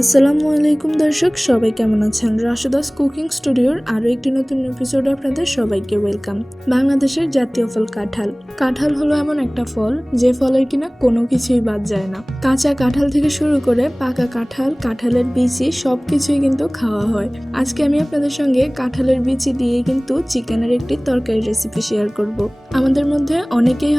আসসালামু আলাইকুম দর্শক, সবাই কেমন আছেন? রাশেদাস কুকিং স্টুডিওর আরও একটি নতুন এপিসোডে আপনাদের সবাইকে ওয়েলকাম বাংলাদেশের জাতীয় ফল কাঁঠাল। কাঁঠাল হলো এমন একটা ফল যে ফলের কিনা কোনো কিছুই বাদ যায় না। কাঁচা কাঁঠাল থেকে শুরু করে পাকা কাঁঠাল, কাঁঠালের বিচি সব কিছুই কিন্তু খাওয়া হয়। আজকে আমি আপনাদের সঙ্গে কাঁঠালের বিচি দিয়ে কিন্তু চিকেনের একটি তরকারি রেসিপি শেয়ার করব। আমাদের মধ্যে অনেকেই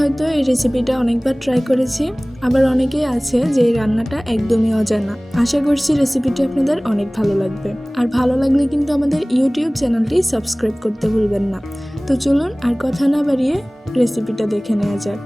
হয়তো এই রেসিপিটা অনেকবার ট্রাই করেছি, আবার অনেকেই আছে যে এই রান্নাটা একদমই অজানা। আশা করছি রেসিপিটি আপনাদের অনেক ভালো লাগবে। আর ভালো লাগলে কিন্তু আমাদের ইউটিউব চ্যানেলটি সাবস্ক্রাইব করতে ভুলবেন না। তো চলুন আর কথা না বাড়িয়ে রেসিপিটা দেখে নেওয়া যাক।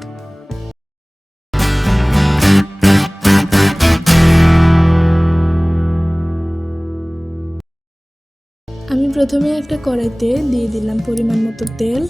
আমি প্রথমে একটা কড়াইতে দিয়ে দিলাম পরিমাণ মতো তেল।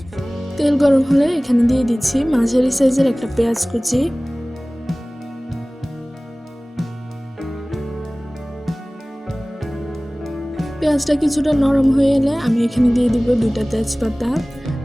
তেল গরম হলে এখানে দিয়ে দিচ্ছি মাঝারি সাইজের একটা পেঁয়াজ কুচি। পেঁয়াজটা কিছুটা নরম হয়ে এলে আমি এখানে দিয়ে দিব দুইটা তেজপাতা,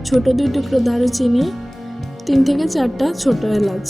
ছোট দুই টুকরো দারুচিনি, তিন থেকে চারটা ছোট এলাচ।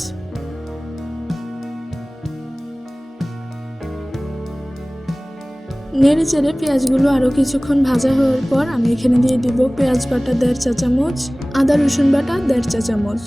নেড়ে চেড়ে পেঁয়াজগুলো আরও কিছুক্ষণ ভাজা হওয়ার পর আমি এখানে দিয়ে দিব পেঁয়াজ বাটা দেড় চা চামচ, আদা রসুন বাটা দেড় চা চামচ।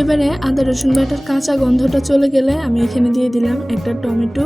এবারে আদা রসুন বাটার কাঁচা গন্ধটা চলে গেলে আমি এখানে দিয়ে দিলাম একটা টমেটো।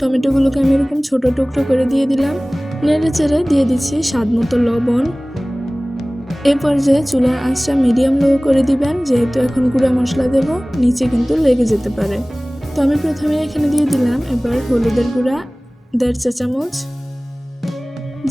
টমেটোগুলোকে আমি এরকম ছোট টুকরো করে দিয়ে দিলাম। নেড়ে চেড়ে দিয়ে দিচ্ছি স্বাদ মতো লবণ। এই পর্যায়ে চুলার আঁচটা মিডিয়াম লো করে দিবেন, যেহেতু এখন গুঁড়া মশলা দেব, নিচে কিন্তু লেগে যেতে পারে। তো আমি প্রথমে এখানে দিয়ে দিলাম এবার হলুদের গুঁড়া, দেড় চা চামচ,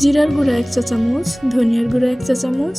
জিরার গুঁড়া এক চা চামচ, ধনিয়ার গুঁড়া এক চা চামচ,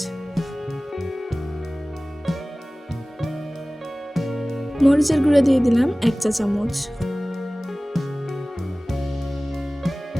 মরিচের গুঁড়া দিয়ে দিলাম এক চা চামচ।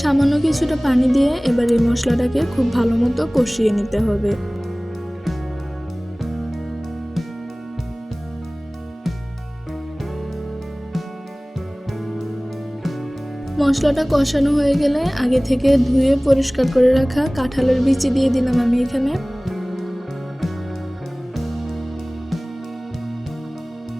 সামান্য কিছুটা পানি দিয়ে এবার এই মশলাটাকে খুব ভালো মতো কষিয়ে নিতে হবে। মশলাটা কষানো হয়ে গেলে আগে থেকে ধুয়ে পরিষ্কার করে রাখা কাঁঠালের বিচি দিয়ে দিলাম আমি এখানে।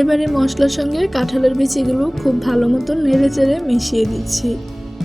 এবারে মশলার সঙ্গে কাঁঠালের বিচিগুলো খুব ভালো মতো নেড়ে চেড়ে মিশিয়ে দিচ্ছি।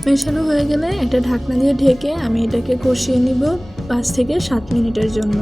মেশানো হয়ে গেলে একটা ঢাকনা দিয়ে ঢেকে আমি এটাকে কষিয়ে নিব পাঁচ থেকে সাত মিনিটের জন্য।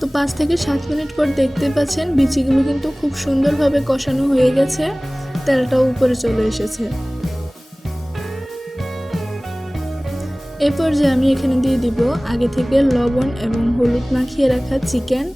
তো পাঁচ থেকে সাত মিনিট পর দেখতে পাচ্ছেন বিচিগুলো কিন্তু খুব সুন্দরভাবে কষানো হয়ে গেছে। তেলটাও উপরে চলে এসেছে। এ পর্যায়ে আমি এখানে দিয়ে দিব আগে থেকে লবণ এবং হলুদ মাখিয়ে রাখা চিকেন।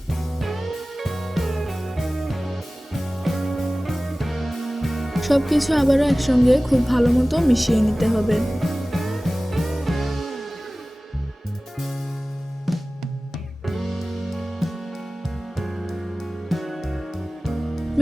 সব কিছু আবারও একসঙ্গে খুব ভালো মতো মিশিয়ে নিতে হবে।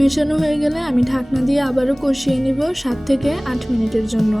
মেশানো হয়ে গেলে আমি ঢাকনা দিয়ে আবারও কষিয়ে নিব সাত থেকে আট মিনিটের জন্য।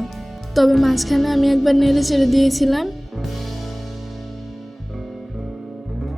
তবে মাঝখানে আমি একবার নেড়ে চেড়ে দিয়েছিলাম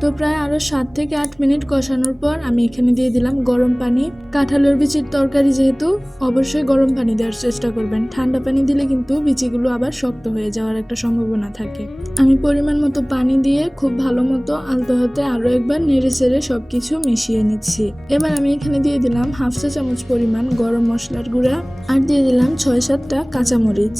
তো প্রায় আরও সাত থেকে আট মিনিট কষানোর পর আমি এখানে দিয়ে দিলাম গরম পানি। কাঁঠালের বিচির তরকারি যেহেতু, অবশ্যই গরম পানি দেওয়ার চেষ্টা করবেন। ঠান্ডা পানি দিলে কিন্তু বিচিগুলো আবার শক্ত হয়ে যাওয়ার একটা সম্ভাবনা থাকে। আমি পরিমাণ মতো পানি দিয়ে খুব ভালো মতো আলতো হতে আরও একবার নেড়ে চেড়ে সব কিছু মিশিয়ে নিচ্ছি। এবার আমি এখানে দিয়ে দিলাম হাফ চা চামচ পরিমাণ গরম মশলার গুঁড়া আর দিয়ে দিলাম ছয় সাতটা কাঁচামরিচ।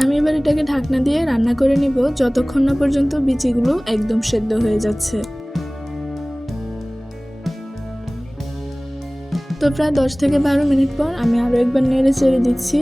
আমি এবার এটাকে ঢাকনা দিয়ে রান্না করে নিব যতক্ষণ না পর্যন্ত বিচিগুলো একদম সেদ্ধ হয়ে যাচ্ছে। তো প্রায় দশ থেকে বারো মিনিট পর আমি আরও একবার নেড়ে চেড়ে দিচ্ছি।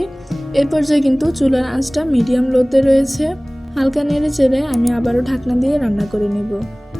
এই পর্যায়ে কিন্তু চুলার আঁচটা মিডিয়াম লোতে রয়েছে। হালকা নেড়ে চেড়ে আমি আবারও ঢাকনা দিয়ে রান্না করে নিব।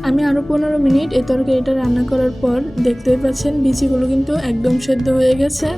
আমি আরও পনেরো মিনিট এই তরকারিটা রান্না করার পর দেখতেই পাচ্ছেন বিচিগুলো কিন্তু একদম সেদ্ধ হয়ে গেছে।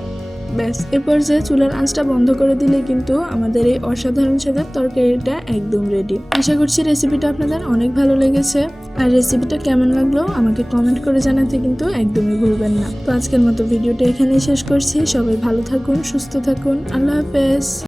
ব্যাস, এরপর যে চুলার আঁচটা বন্ধ করে দিলে কিন্তু আমাদের এই অসাধারণ স্বাদের তরকারিটা একদম রেডি আশা করছি রেসিপিটা আপনাদের অনেক ভালো লেগেছে। আর রেসিপিটা কেমন লাগল আমাকে কমেন্ট করে জানাতে কিন্তু একদমই ভুলবেন না। তো আজকের মতো ভিডিওটা এখানেই শেষ করছি। সবাই ভালো থাকুন, সুস্থ থাকুন। আল্লাহ হাফেজ।